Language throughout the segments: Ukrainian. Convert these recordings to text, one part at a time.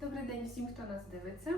Добрий день всім, хто нас дивиться.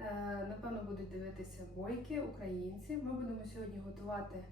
Е, Напевно, будуть дивитися бойки, українці. Ми будемо сьогодні готувати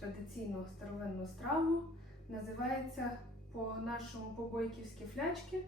традиційну старовинну страву. Називається по-нашому побойківські флячки,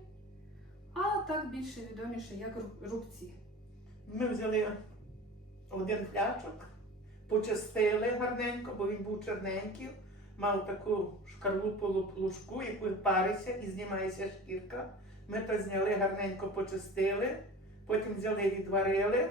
а так більше відоміше як рубці. Ми взяли один флячок, почистили гарненько, бо він був чорненький, мав таку шкарлупу лу- лужку, яку париться і знімається шкірка. Ми то зняли гарненько, почистили, потім взяли, відварили.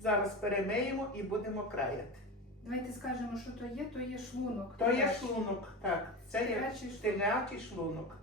Зараз перемиємо і будемо краяти. Давайте скажемо, що то є, то є шлунок. То є шлунок, так, це є Телячий шлунок.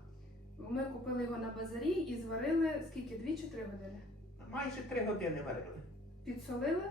Ми купили його на базарі і зварили скільки? Дві чи три години? Майже три години варили. Підсолили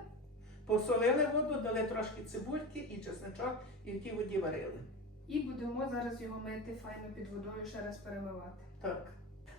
Посолили воду, дали трошки цибульки і чесничок, і в тій воді варили. і будемо зараз його мити файно під водою, ще раз перемивати. Так.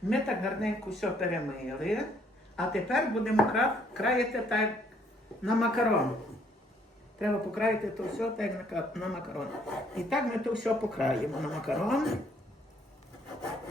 Ми так гарненько все перемили, а тепер будемо краяти так на макарон. Треба покраїти то все так на макарон. І так ми то все покраїмо на макарон.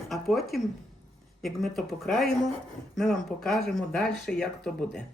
А потім, як ми то покраїмо, ми вам покажемо далі, як то буде.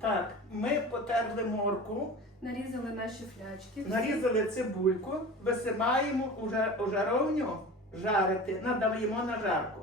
Так, ми потерли морку. Нарізали наші флячки. Нарізали цибульку, висипаємо у жар- у жаровню жарити, надаємо на жарку.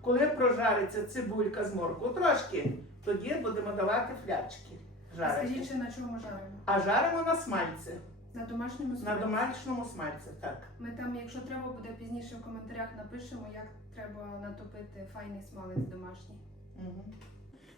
Коли прожариться цибулька з морку трошки, тоді будемо давати флячки. А Жарити. Скажіть, на чому жаримо? А жаримо на смальці, На домашньому на смальці. домашньому смальці, так. Ми там, якщо треба, буде пізніше в коментарях напишемо, як треба натопити файний смалець домашній. Мгм.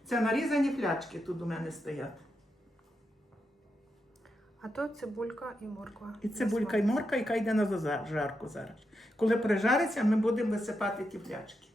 Це нарізані флячки тут у мене стоять. А то цибулька і морква. І цибулька і морка, яка йде на жарку зараз. Коли прижариться, ми будемо висипати ті флячки.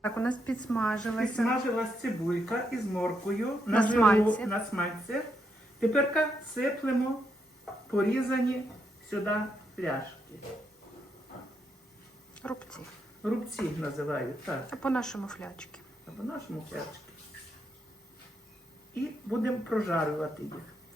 Так, у нас підсмажилася. Підсмажилась цибулька із моркою На на, смальці. жиру, на смальці. Тепер сиплемо порізані сюди пляшки. Рубці. Рубці називають, так, А по нашому флячки. або нашому пляшки. І будемо прожарювати їх.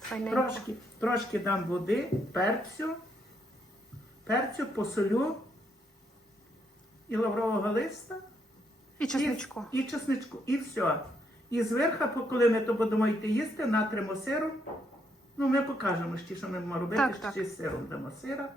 Трошки, трошки дам води, перцю, перцю, посолю і лаврового листа. І чесничку. І, і чесничку, і все. І зверху, коли ми то будемо йти їсти, натримо сиром. Ну, ми покажемо ще, що ми будемо робити, Так, так. ще з сиром дамо сира.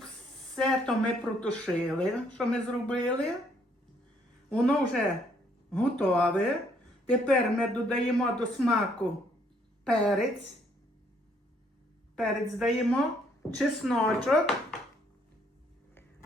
Все то ми протушили, що ми зробили. Воно вже готове. Тепер ми додаємо до смаку перець. Перець даємо, чесночок.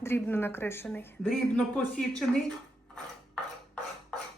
Дрібно накришений. дрібно посічений.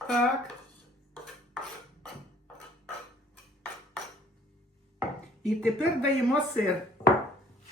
Так. І тепер даємо сир.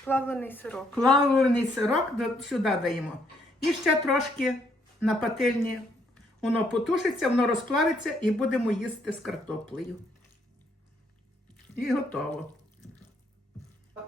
Плавлений сирок. Плавлений сирок сюди даємо. І ще трошки на пательні воно потушиться, воно розплавиться і будемо їсти з картоплею. І готово.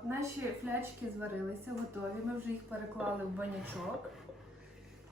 Наші флячки зварилися, готові. Ми вже їх переклали в банячок.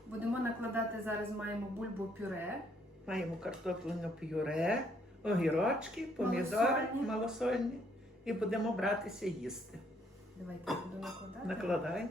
Будемо накладати зараз маємо бульбу пюре. Маємо картопляне пюре, огірочки, помідори Малосольні. малосольні. І будемо братися їсти. Давайте буду накладати. Накладай.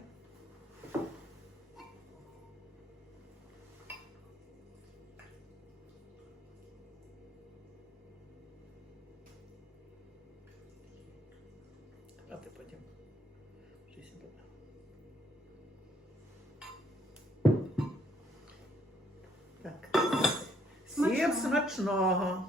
Всім Смачного.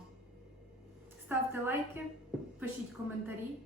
Ставте лайки, пишіть коментарі.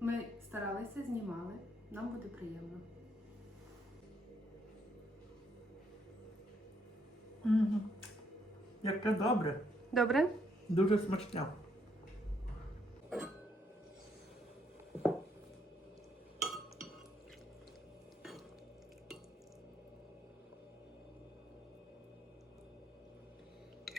Ми старалися, знімали. Нам буде приємно. Угу. Яке добре. Добре? Дуже смачно.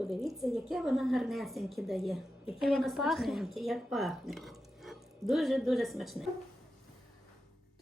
Подивіться, яке воно гарнесеньке дає, яке Як воно пахне. смачненьке, як пахне. Дуже-дуже смачне.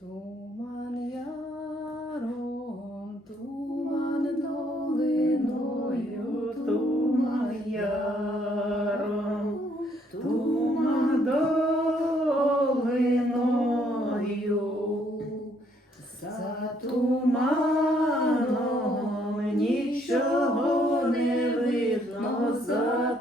Туман яром,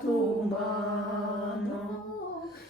туманом,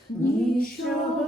нічого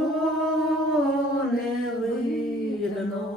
не видно,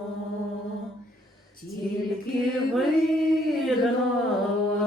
тільки видно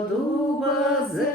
дуба зеленого,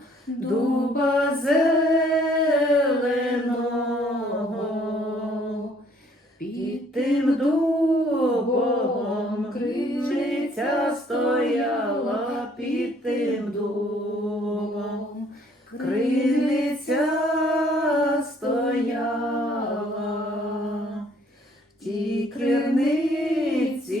криниці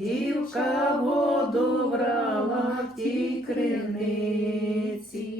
дівка воду брала, в тій криниці.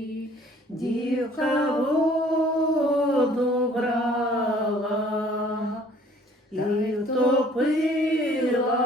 Дівка воду брала і втопила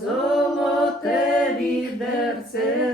золоте відерце,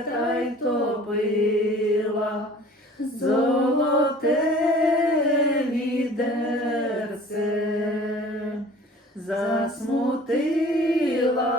засмутила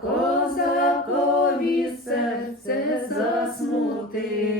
козакові серце, засмутила.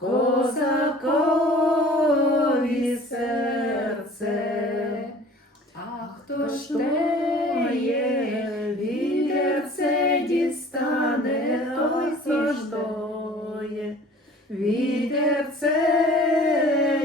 Козакові серце. А хто ж теє відерце дістане, той тоє відерце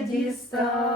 дістане,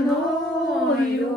мною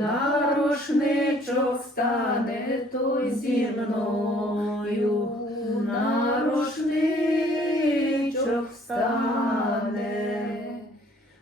на рушничок стане, той зі мною на рушничок стане.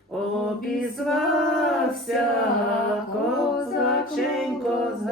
Обізвався козаченько з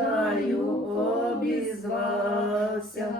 обізвався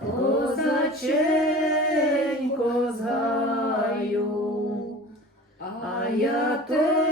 козаченько з гаю, а я теє